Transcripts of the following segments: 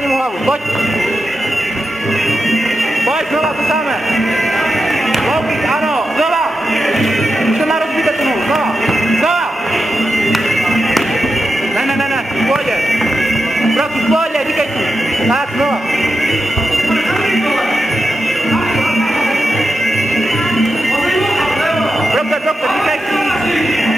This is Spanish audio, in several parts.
ánimo, vamos. Pode. Pode, meu lá, tá, mano. Vamos, ah, não.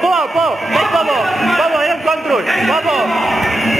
vamos, vamos, vamos, vamos, vamos, era un control, vamos,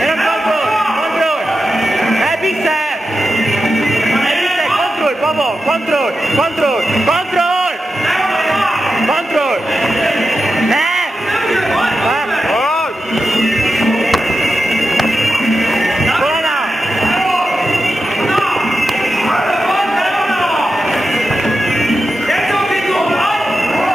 era un control, control, es pizza, control, vamos, control, control.